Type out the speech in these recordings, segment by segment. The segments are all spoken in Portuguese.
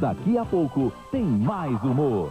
Daqui a pouco tem mais humor.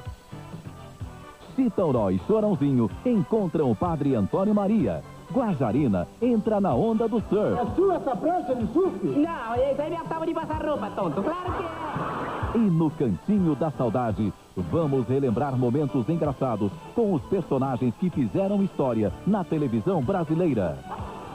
Citoró e Chorãozinho encontram o padre Antônio Maria. Guajarina entra na onda do surf. É sua essa prancha de surf? Não, esse aí é minha tábua de passar roupa, tonto. Claro que é. E no Cantinho da Saudade, vamos relembrar momentos engraçados com os personagens que fizeram história na televisão brasileira.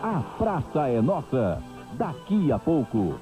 A Praça é Nossa. Daqui a pouco.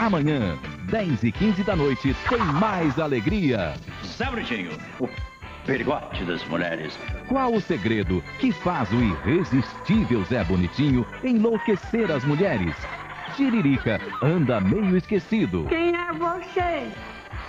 Amanhã, 10 e 15 da noite, tem mais alegria. Zé Bonitinho, o perigote das mulheres. Qual o segredo que faz o irresistível Zé Bonitinho enlouquecer as mulheres? Tiririca anda meio esquecido. Quem é você?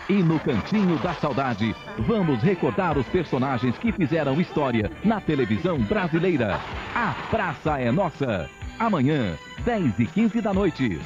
E no Cantinho da Saudade, vamos recordar os personagens que fizeram história na televisão brasileira. A Praça é Nossa. Amanhã, 10 e 15 da noite.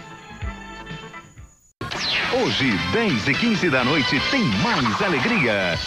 Hoje, 10 e 15 da noite, tem mais alegria.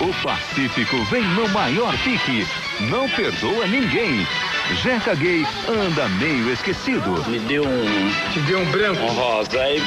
O Pacífico vem no maior pique. Não perdoa ninguém. Jeca Gay anda meio esquecido. Me deu um. Te deu um branco. um rosa aí.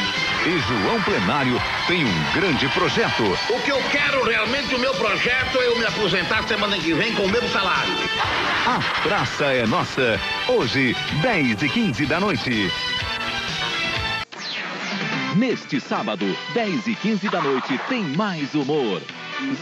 E João Plenário tem um grande projeto. O que eu quero realmente, o meu projeto é eu me aposentar semana que vem com o mesmo salário. A Praça é Nossa. Hoje, 10 e 15 da noite. Neste sábado, 10 e 15 da noite, tem mais humor.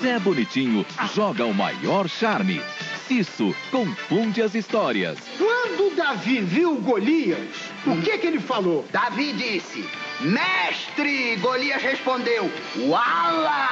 Zé Bonitinho joga o maior charme. Cisso confunde as histórias. Quando Davi viu Golias, o que que ele falou? Davi disse: Mestre! Golias respondeu: Uala!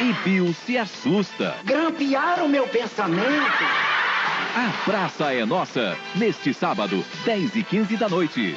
E Bill se assusta. Grampearam meu pensamento. A Praça é Nossa. Neste sábado, 10 e 15 da noite.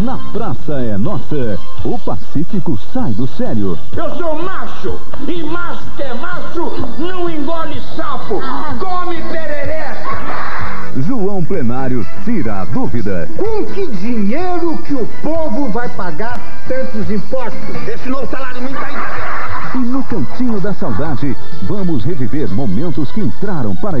Na Praça é Nossa. O Pacífico sai do sério. Eu sou macho, e macho que é macho não engole sapo, come perereca. João Plenário tira a dúvida. Com que dinheiro que o povo vai pagar tantos impostos? Esse novo salário mínimo tá aí. E no Cantinho da Saudade, vamos reviver momentos que entraram para a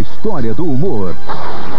história do humor.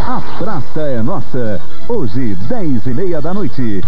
A Praça é Nossa. Hoje, 10 e meia da noite.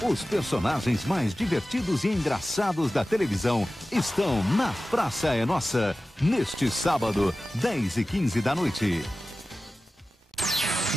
Os personagens mais divertidos e engraçados da televisão estão na Praça é Nossa. Neste sábado, 10 e 15 da noite.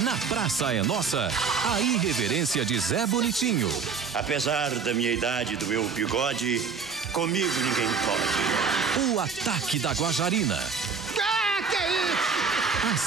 Na Praça é Nossa, a irreverência de Zé Bonitinho. Apesar da minha idade e do meu bigode, comigo ninguém pode. O ataque da Guajarina.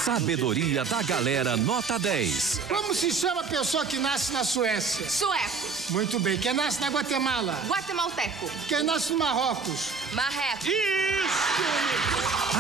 Sabedoria da galera nota 10. Como se chama a pessoa que nasce na Suécia? Suecos, Muito bem. Quem nasce na Guatemala? guatemalteco, Quem nasce no Marrocos? marreco.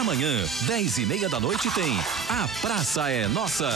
Amanhã, 10 e meia da noite, tem A Praça é Nossa.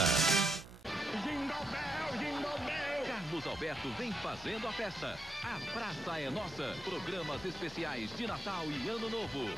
Carlos Alberto vem fazendo a festa. A Praça é Nossa. Programas especiais de Natal e Ano Novo.